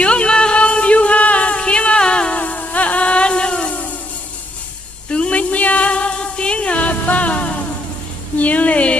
ညိုမအောင်ဖြူဟာခင်မအားလုံးသူမညာတင်းငါပါမြင်းလေ